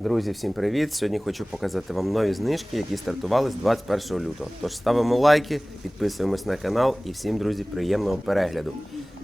Друзі, всім привіт! Сьогодні хочу показати вам нові знижки, які стартували з 21 лютого. Тож ставимо лайки, підписуємось на канал і всім, друзі, приємного перегляду.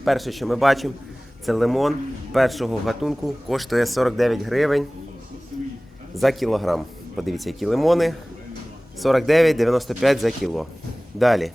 Перше, що ми бачимо, це лимон першого гатунку, коштує 49 гривень за кілограм. Подивіться, які лимони. 49,95 за кіло. Далі.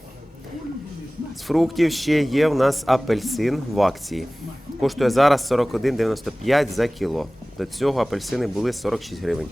З фруктів ще є в нас апельсин в акції. Коштує зараз 41,95 за кіло. До цього апельсини були 46 гривень.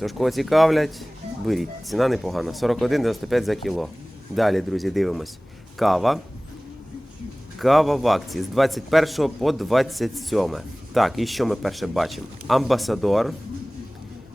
Тож, кого цікавлять, беріть. Ціна непогана. 41,95 за кіло. Далі, друзі, дивимось. Кава. Кава в акції з 21 по 27. Так, і що ми перше бачимо? Амбасадор.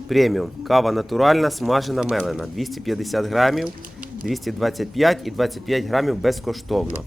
Преміум. Кава натуральна, смажена мелена. 250 грамів, 225 і 25 грамів безкоштовно.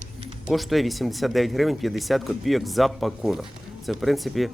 Коштує 89 гривень 50 копійок за пакунок. Це, в принципі,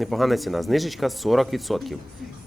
непогана ціна. Знижечка 40%.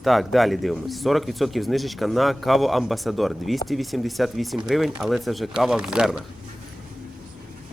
Так, далі дивимось. 40% знижечка на каву Амбасадор. 288 гривень, але це вже кава в зернах.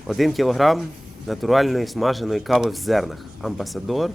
1 кілограм натуральної смаженої кави в зернах. Амбасадор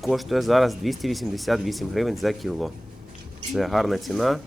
коштує зараз 288 гривень за кіло. Це гарна ціна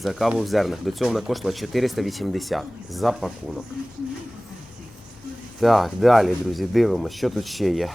за каву в зернах. До цього вона коштувала 480 за пакунок. Так, далі, друзі, дивимося, що тут ще є.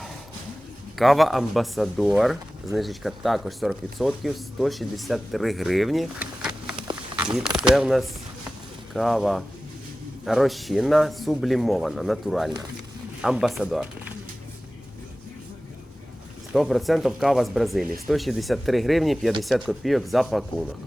Кава Амбасадор. Знижечка також 40%, 163 гривні. І це в нас кава розчинна, сублімована, натуральна. Амбасадор. 100% кава з Бразилії. 163 гривні 50 копійок за пакунок.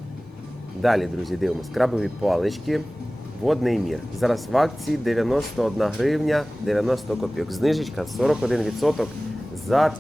Далі, друзі, дивимось. Крабові палички. Водний мір. Зараз в акції 91 гривня 90 копійок. Знижечка 41% за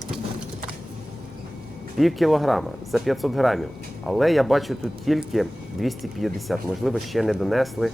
пів кілограма, за 500 грамів. Але я бачу тут тільки 250. Можливо, ще не донесли.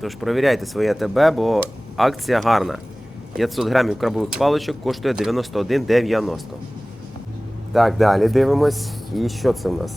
Тож провіряйте своє АТБ, бо акція гарна. 500 грамів крабових паличок коштує 91,90. Так, далі дивимось. І що це в нас?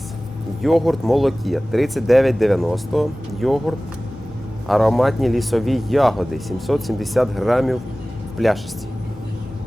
Йогурт молокі 39,90. Йогурт. Ароматні лісові ягоди 770 грамів в пляшечці.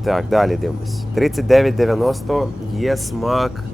Так, далі дивимось. 39,90 є смак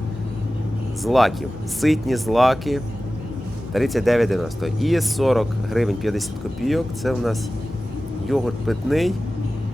злаків. Ситні злаки 39,90. І 40 гривень 50 копійок. Це в нас йогурт питний,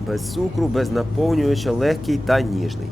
без цукру, без наповнювача, легкий та ніжний.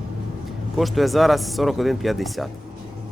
Коштує зараз 41,50.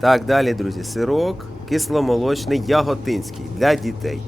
Так, далі, друзі, сирок кисломолочний яготинський для дітей.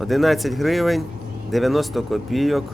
11 гривень 90 копійок.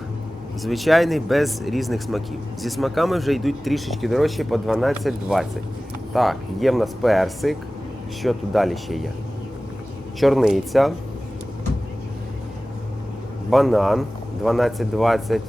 Звичайний без різних смаків. Зі смаками вже йдуть трішечки дорожчі по 12,20. Так, є в нас персик. Що тут далі ще є? Чорниця. Банан 12,20.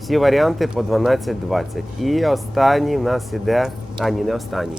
Всі варіанти по 12,20. І останній в нас іде. А, ні, не останній.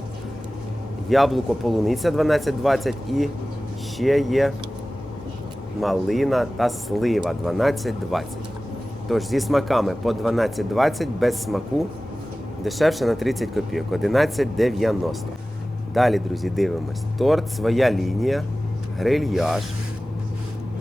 Яблуко полуниця 12,20 і ще є малина та слива 12,20. Тож зі смаками по 12,20, без смаку дешевше на 30 копійок, 11,90. Далі, друзі, дивимось. Торт своя лінія, грильяж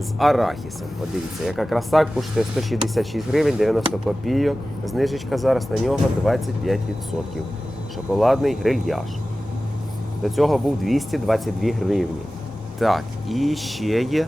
з арахісом. Подивіться, яка краса коштує 166 гривень 90 копійок. Знижечка зараз на нього 25%. Шоколадний грильяж. До цього був 222 гривні. Так, і ще є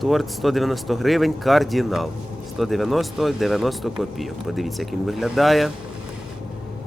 торт 190 гривень кардінал. 190 90 копійок. Подивіться, як він виглядає.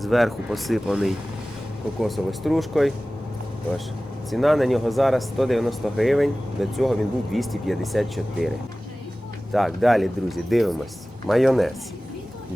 Зверху посипаний кокосовою стружкою. Тож, ціна на нього зараз 190 гривень. До цього він був 254. Так, далі, друзі, дивимось. Майонез.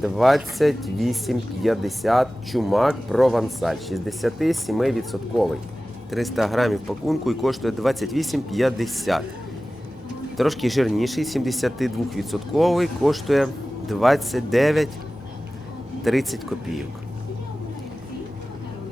28,50 чумак провансаль. 67%. 300 грамів пакунку і коштує 28,50. Трошки жирніший, 72% коштує 29,30 копійок.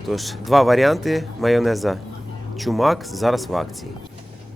Тож, два варіанти майонеза чумак зараз в акції.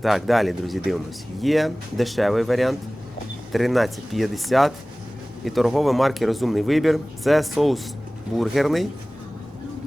Так, далі, друзі, дивимось. Є дешевий варіант 13,50 і торгової марки Розумний вибір. Це соус бургерний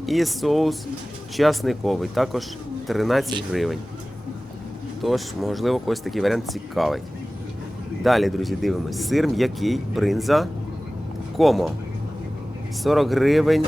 і соус часниковий, також 13 гривень. Тож, можливо, когось такий варіант цікавить. Далі, друзі, дивимось. Сир м'який, бринза, комо. 40 гривень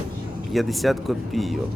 50 копійок.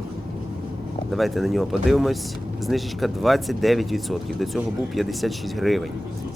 Давайте на нього подивимось. Знижечка 29%. До цього був 56 гривень.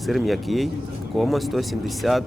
Сир м'який, комо 170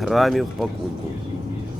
грамів пакунку.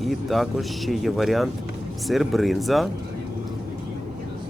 І також ще є варіант сир бринза.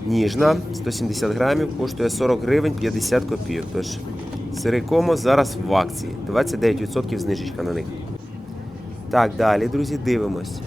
Ніжна 170 грамів, коштує 40 гривень 50 копійок. Тож сири комо зараз в акції. 29% знижечка на них. Так, далі, друзі, дивимось.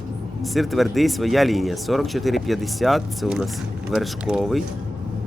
Сир твердий, своя лінія. 44,50. Це у нас вершковий.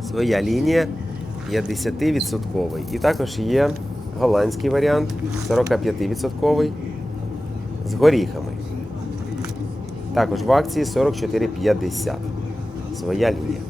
Своя лінія 50%. І також є голландський варіант 45% з горіхами. Також в акції 44,50. Своя лінія.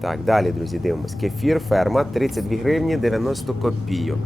Так, далі, друзі, дивимось. Кефір ферма 32 гривні 90 копійок.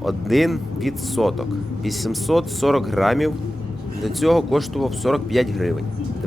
1 відсоток. 840 грамів. До цього коштував 45 гривень.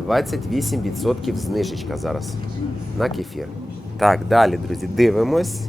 28% знижечка зараз на кефір. Так, далі, друзі, дивимось.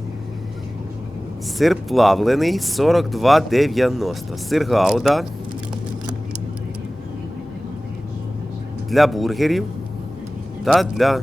Сир плавлений 42,90. Сир гауда. Для бургерів та для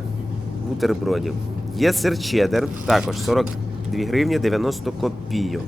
бутербродів. Є сир чеддер, також 42 гривні 90 копійок.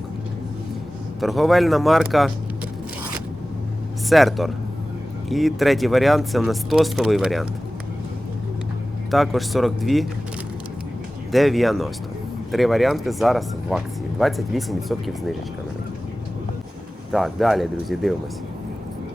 Торговельна марка Сертор. І третій варіант це у нас тостовий варіант. Також 42 90. Три варіанти зараз в акції. 28% знижечка на них. Так, далі, друзі, дивимось.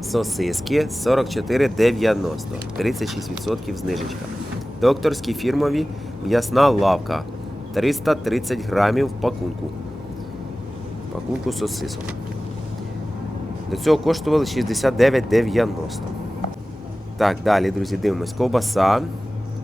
Сосиски 44,90. 36% знижечка. Докторські фірмові м'ясна лавка. 330 грамів в пакунку. Пакунку сосисок. До цього коштували 69,90. Так, далі, друзі, дивимось. Ковбаса.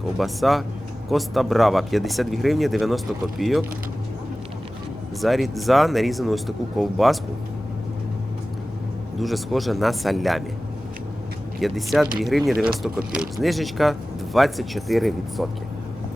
Ковбаса Коста Брава 52 гривні 90 копійок. За, за нарізану ось таку ковбаску. Дуже схожа на салямі. 52 гривні 90 копійок. Знижечка 24%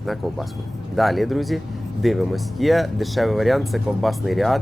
на ковбаску. Далі, друзі, дивимось. Є дешевий варіант, це ковбасний ряд.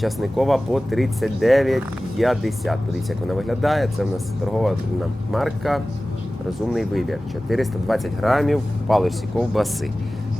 Часникова по 39,50. Подивіться, як вона виглядає. Це в нас торгова марка. Розумний вибір. 420 грамів паличці ковбаси.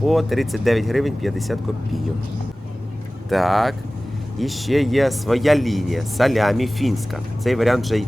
По 39 гривень 50 копійок. Так. І ще є своя лінія салямі фінська. Цей варіант вже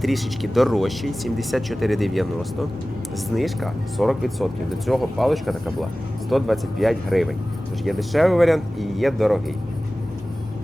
трішечки дорожчий, 74,90. Знижка 40%. До цього паличка така була 125 гривень. Тож є дешевий варіант і є дорогий.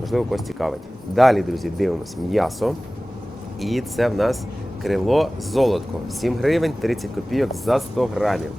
Можливо, когось цікавить. Далі, друзі, дивимось м'ясо. І це в нас крило золотко. 7 гривень 30 копійок за 100 грамів.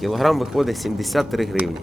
Кілограм виходить 73 гривні.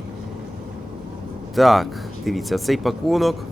Так, дивіться, цей пакунок.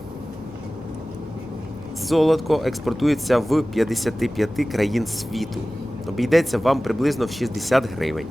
Золотко експортується в 55 країн світу. Обійдеться вам приблизно в 60 гривень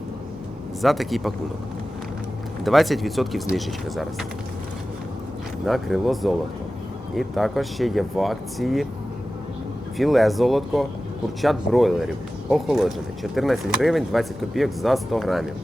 за такий пакунок. 20% знижечка зараз. На крило золотко. І також ще є в акції філе золотко, курчат бройлерів. Охолоджене. 14 гривень 20 копійок за 100 грамів.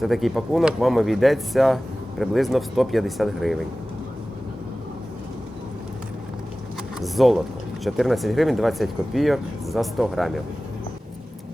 Це такий пакунок, вам обійдеться приблизно в 150 гривень. Золото. 14 гривень 20 копійок за 100 грамів.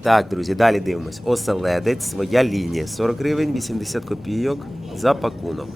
Так, друзі, далі дивимось. Оселедець, своя лінія. 40 гривень 80 копійок за пакунок.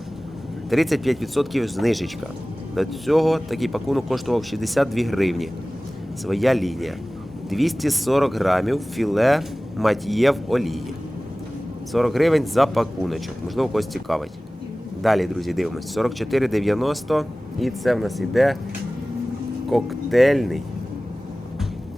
35% знижечка. До цього такий пакунок коштував 62 гривні. Своя лінія. 240 грамів філе мат'є в олії. 40 гривень за пакуночок. Можливо, когось цікавить. Далі, друзі, дивимось. 44,90. І це в нас іде коктейльний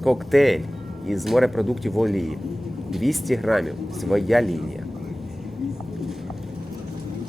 коктейль із морепродуктів олії. 200 грамів. Своя лінія.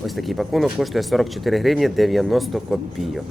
Ось такий пакунок коштує 44 гривні 90 копійок.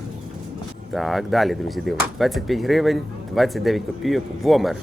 Так, далі, друзі, дивимось. 25 гривень, 29 копійок. Вомер.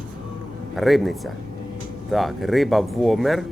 Рибниця. Так, риба Вомер.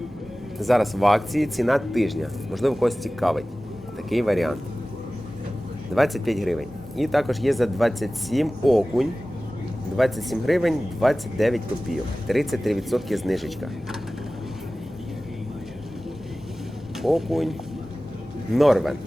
Зараз в акції ціна тижня. Можливо, когось цікавить. Такий варіант. 25 гривень. І також є за 27 окунь. 27 гривень 29 копійок. 33% знижечка. Окунь. Норвен.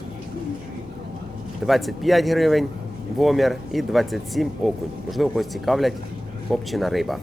25 гривень вомір і 27 окунь. Можливо, когось цікавлять копчена риба.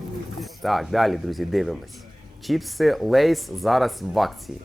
Так, далі, друзі, дивимось. Чіпси Лейс зараз в акції.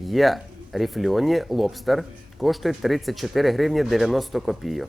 Є ріфльоні лобстер. Коштує 34 гривні 90 копійок.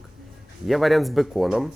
Є варіант з беконом.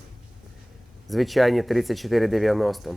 Звичайні 34,90.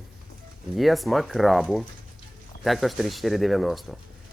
Є смак крабу. Також 34,90.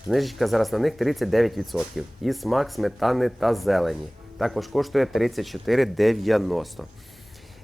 Знижечка зараз на них 39%. І смак сметани та зелені. Також коштує 34,90.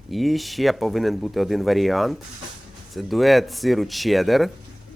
І ще повинен бути один варіант. Це дует сиру чеддер.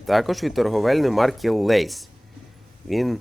Також від торговельної марки Lace. Він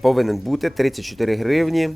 повинен бути 34 гривні.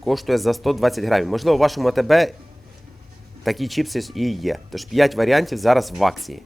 Коштує за 120 грамів. Можливо, у вашому АТБ такі чіпси і є. Тож 5 варіантів зараз в акції.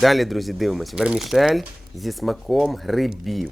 Далі, друзі, дивимося. Вермішель зі смаком грибів.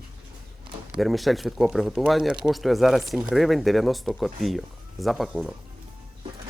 Вермішель швидкого приготування коштує зараз 7 гривень 90 копійок за пакунок.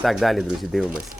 Так, далі, друзі, дивимось.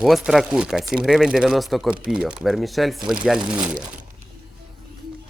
Гостра курка 7 гривень 90 копійок. Вермішель своя лінія.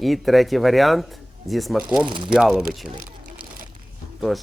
І третій варіант зі смаком яловичини. Тож,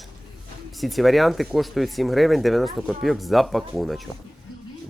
всі ці варіанти коштують 7 гривень 90 копійок за пакуночок.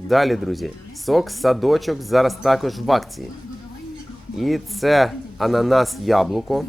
Далі, друзі, сок садочок зараз також в акції. І це ананас яблуко.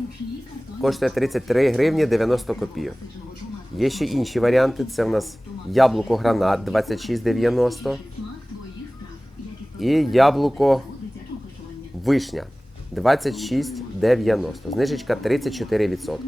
Коштує 33 гривні 90 копійок. Є ще інші варіанти. Це в нас яблуко гранат 26,90. І яблуко вишня 26,90. Знижечка 34%.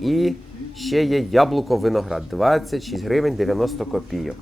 І ще є яблуко виноград 26 гривень 90 копійок.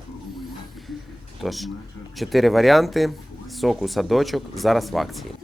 Тож, чотири варіанти соку садочок зараз в акції.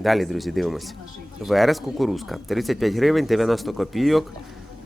Далі, друзі, дивимося. Верес кукурузка 35 гривень 90 копійок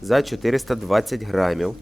за 420 грамів.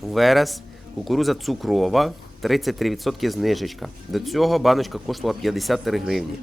Верес кукуруза цукрова 33% знижечка. До цього баночка коштувала 53 гривні.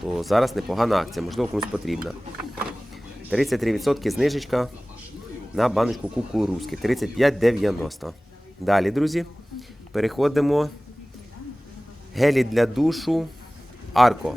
То зараз непогана акція, можливо, комусь потрібна. 33% знижечка на баночку кукурузки 35,90. Далі, друзі, переходимо. Гелі для душу Арко.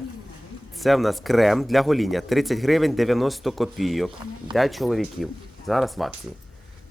Це в нас крем для гоління 30 гривень 90 копійок для чоловіків. Зараз в акції.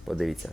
Подивіться.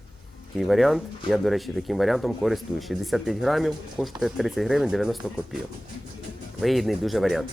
Такий варіант. Я, до речі, таким варіантом користуюсь. 65 грамів коштує 30 гривень 90 копійок. Вигідний дуже варіант.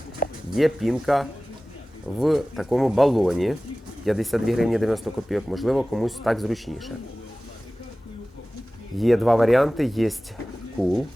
Є пінка в такому балоні. 52 гривні 90 копійок. Можливо, комусь так зручніше. Є два варіанти. Є кул.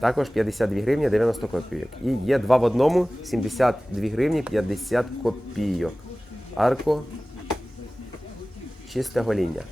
Також 52 гривні 90 копійок. І є два в одному 72 гривні 50 копійок. Арко. Чисте гоління.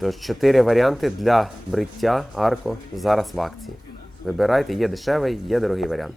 Тож, чотири варіанти для бриття арко зараз в акції. Вибирайте, є дешевий, є дорогий варіант.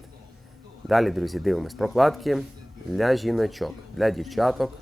Далі, друзі, дивимось. Прокладки для жіночок, для дівчаток.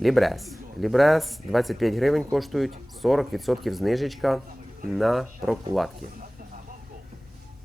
Лібрес. Лібрес 25 гривень коштують, 40% знижечка на прокладки.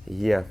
Є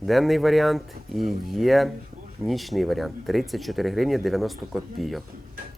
денний варіант і є нічний варіант. 34 гривні 90 копійок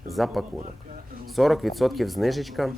за пакунок. 40% знижечка.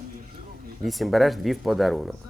8 береш, 2 в подарунок.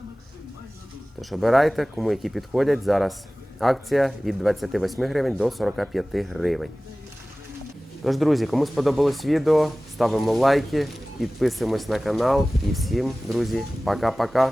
Тож обирайте, кому які підходять. Зараз акція від 28 гривень до 45 гривень. Тож, друзі, кому сподобалось відео, ставимо лайки, підписуємось на канал і всім, друзі, пока-пока.